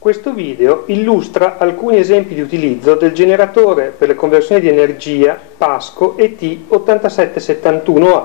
Questo video illustra alcuni esempi di utilizzo del generatore per le conversioni di energia Pasco ET8771A.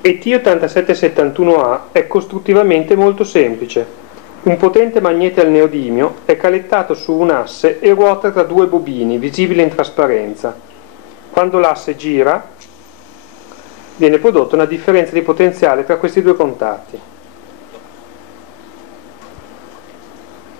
ET8771A è costruttivamente molto semplice. Un potente magnete al neodimio è calettato su un asse e ruota tra due bobini visibili in trasparenza. Quando l'asse gira viene prodotta una differenza di potenziale tra questi due contatti.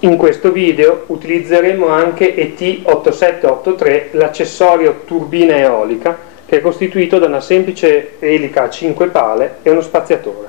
In questo video utilizzeremo anche ET8783, l'accessorio turbina eolica, che è costituito da una semplice elica a 5 pale e uno spaziatore.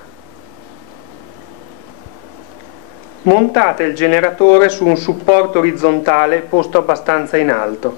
Montate il generatore su un supporto orizzontale posto abbastanza in alto.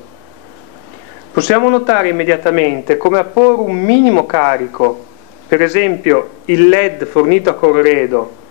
Possiamo notare immediatamente come a porre un minimo carico, per esempio il LED fornito a corredo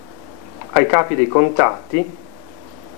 ai capi dei contatti,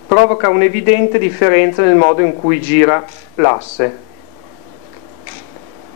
provoca un'evidente differenza nel modo in cui gira l'asse.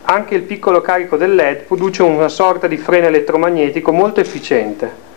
Anche il piccolo carico del LED produce una sorta di freno elettromagnetico molto efficiente.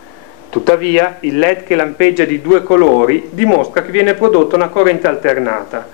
Tuttavia, il LED che lampeggia di due colori dimostra che viene prodotta una corrente alternata.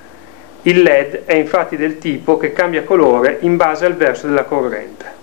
Il LED è infatti del tipo che cambia colore in base al verso della corrente.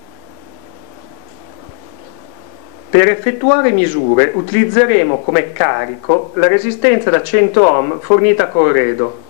Per effettuare misure utilizzeremo come carico la resistenza da 100 ohm fornita a corredo.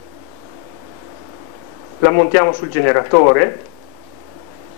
La montiamo sul generatore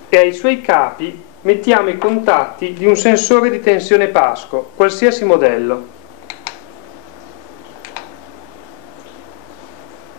e ai suoi capi mettiamo i contatti di un sensore di tensione Pasco, qualsiasi modello.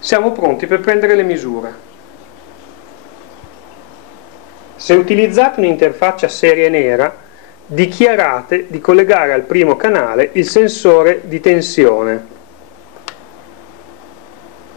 Siamo pronti per prendere le misure. Se utilizzate un'interfaccia serie nera, dichiarate di collegare al primo canale il sensore di tensione.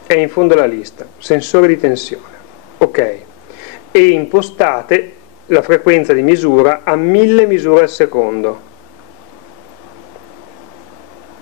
È in fondo alla lista, sensore di tensione. Ok. E impostate la frequenza di misura a 1000 misure al secondo.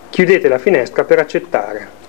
Chiudete la finestra per accettare.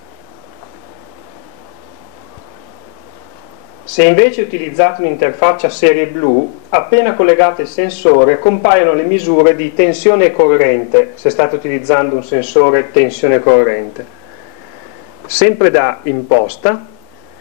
Se invece utilizzate un'interfaccia serie blu, appena collegate il sensore compaiono le misure di tensione e corrente, se state utilizzando un sensore tensione e corrente. Sempre da imposta,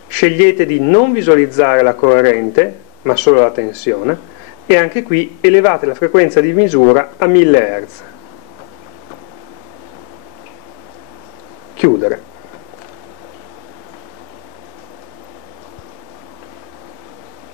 scegliete di non visualizzare la corrente, ma solo la tensione, e anche qui elevate la frequenza di misura a 1000 Hz. Chiudere.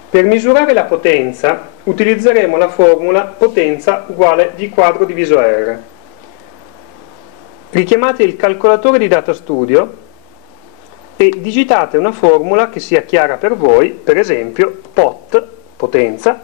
Per misurare la potenza utilizzeremo la formula potenza uguale V quadro diviso R. Richiamate il calcolatore di Data Studio e digitate una formula che sia chiara per voi, per esempio pot, potenza,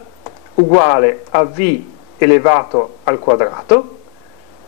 uguale a V elevato al quadrato,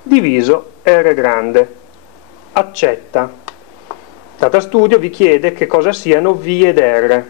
diviso R grande. Accetta. Data Studio vi chiede che cosa siano V ed R.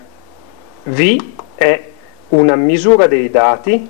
V è una misura dei dati,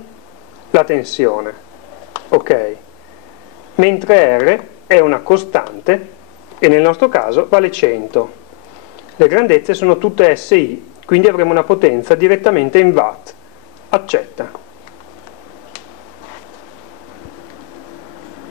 la tensione, ok? Mentre R è una costante e nel nostro caso vale 100. Le grandezze sono tutte SI, quindi avremo una potenza direttamente in watt. Accetta.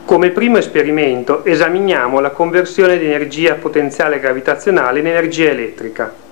Come primo esperimento esaminiamo la conversione di energia potenziale gravitazionale in energia elettrica.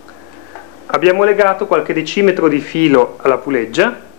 Abbiamo legato qualche decimetro di filo alla puleggia.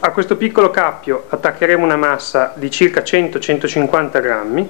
A questo piccolo cappio attaccheremo una massa di circa 100-150 grammi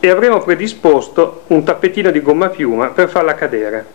e avremo predisposto un tappetino di gomma piuma per farla cadere.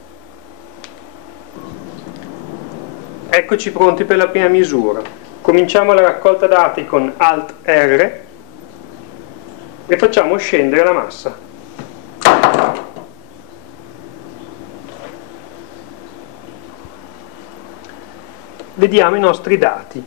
Eccoci pronti per la prima misura. Cominciamo la raccolta dati con Alt R e facciamo scendere la massa. Vediamo i nostri dati.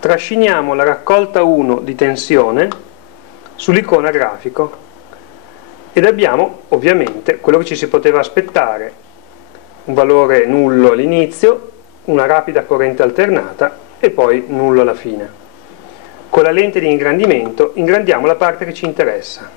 Trasciniamo la raccolta 1 di tensione sull'icona grafico ed abbiamo ovviamente quello che ci si poteva aspettare, un valore nullo all'inizio, una rapida corrente alternata e poi nullo alla fine. Con la lente di ingrandimento ingrandiamo la parte che ci interessa.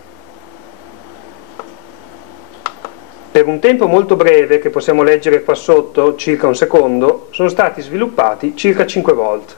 Per un tempo molto breve, che possiamo leggere qua sotto, circa un secondo, sono stati sviluppati circa 5 volt.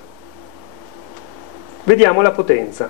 Vediamo la potenza.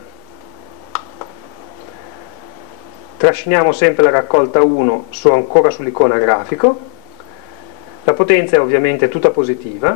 trasciniamo sempre la raccolta 1 su, ancora sull'icona grafico, la potenza è ovviamente tutta positiva,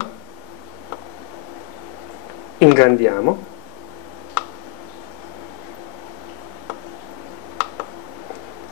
ingrandiamo,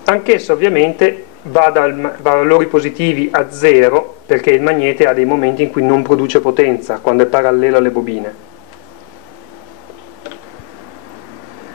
anch'essa ovviamente va, dal, va da valori positivi a 0 perché il magnete ha dei momenti in cui non produce potenza quando è parallelo alle bobine.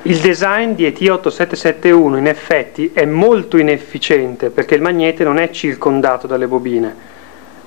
Il design di ET8771 in effetti è molto inefficiente perché il magnete non è circondato dalle bobine,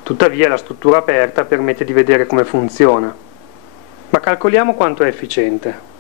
tuttavia la struttura aperta permette di vedere come funziona. Ma calcoliamo quanto è efficiente.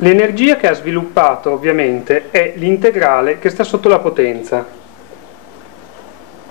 L'energia che ha sviluppato ovviamente è l'integrale che sta sotto la potenza.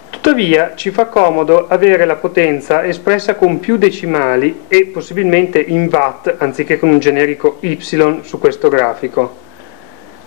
Tuttavia ci fa comodo avere la potenza espressa con più decimali e possibilmente in watt anziché con un generico y su questo grafico.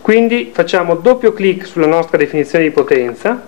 Quindi facciamo doppio clic sulla nostra definizione di potenza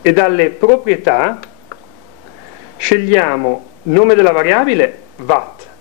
e dalle proprietà scegliamo nome della variabile watt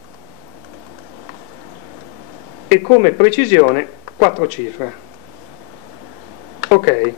e come precisione 4 cifre. Ok,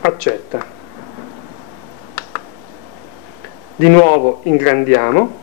accetta. di nuovo ingrandiamo.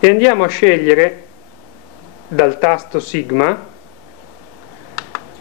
E andiamo a scegliere dal tasto sigma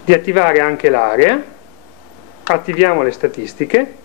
di attivare anche l'area. Attiviamo le statistiche.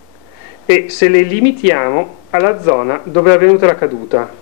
E se le limitiamo alla zona dove è avvenuta la caduta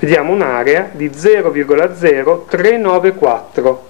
vediamo un'area di 0,0394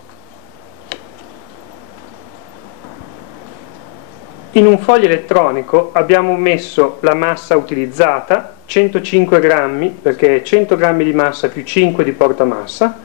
In un foglio elettronico abbiamo messo la massa utilizzata, 105 grammi, perché 100 grammi di massa più 5 di portamassa,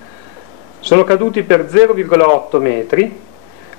sono caduti per 0,8 metri,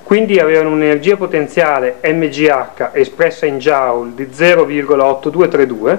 quindi avevano un'energia potenziale MGH espressa in joule di 0,8232,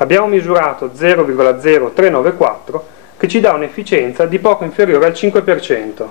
abbiamo misurato 0,0394 che ci dà un'efficienza di poco inferiore al 5%.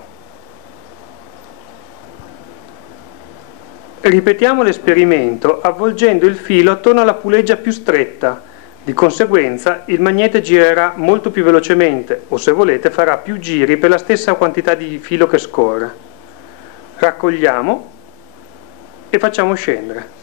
Ripetiamo l'esperimento avvolgendo il filo attorno alla puleggia più stretta, di conseguenza il magnete girerà molto più velocemente o se volete farà più giri per la stessa quantità di filo che scorre. Raccogliamo e facciamo scendere.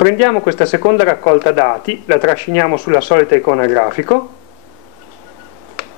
Prendiamo questa seconda raccolta dati, la trasciniamo sulla solita icona grafico,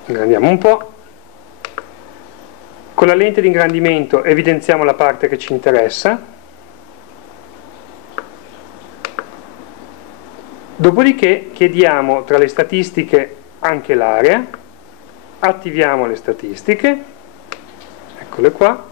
ingrandiamo un po', con la lente di ingrandimento evidenziamo la parte che ci interessa, dopodiché chiediamo tra le statistiche anche l'area, attiviamo le statistiche, eccole qua,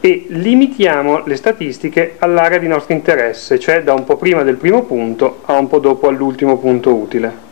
e limitiamo le statistiche all'area di nostro interesse, cioè da un po' prima del primo punto a un po' dopo all'ultimo punto utile.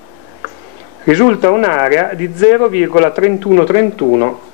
Risulta un'area di 0,3131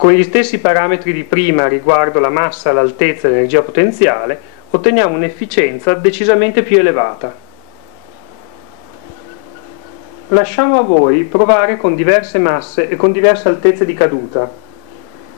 Con gli stessi parametri di prima riguardo la massa, l'altezza e l'energia potenziale, otteniamo un'efficienza decisamente più elevata. Lasciamo a voi provare con diverse masse e con diverse altezze di caduta.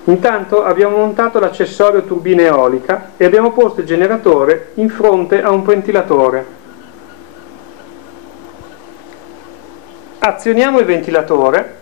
Intanto abbiamo montato l'accessorio turbina eolica e abbiamo posto il generatore in fronte a un ventilatore. Azioniamo il ventilatore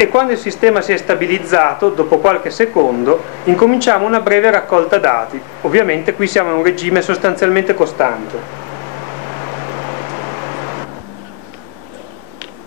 e quando il sistema si è stabilizzato, dopo qualche secondo, incominciamo una breve raccolta dati. Ovviamente qui siamo in un regime sostanzialmente costante.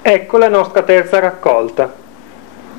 Ecco la nostra terza raccolta.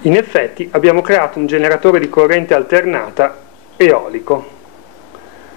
In effetti abbiamo creato un generatore di corrente alternata eolico.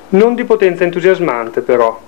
Non di potenza entusiasmante però.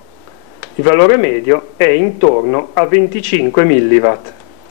Il valore medio è intorno a 25 mW,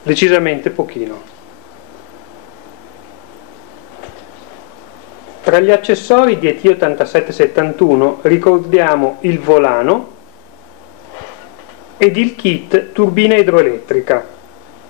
decisamente pochino. Tra gli accessori di ET8771 ricordiamo il volano ed il kit turbina idroelettrica.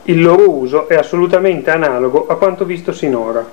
Il loro uso è assolutamente analogo a quanto visto sinora.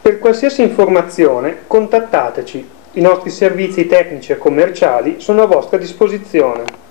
Per qualsiasi informazione contattateci, i nostri servizi tecnici e commerciali sono a vostra disposizione.